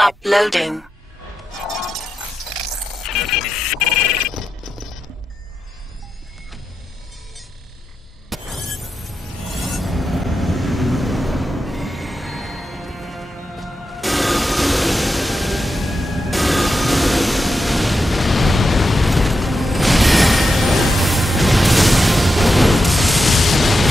Uploading.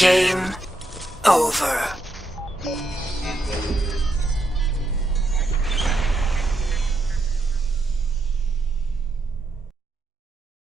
Game over.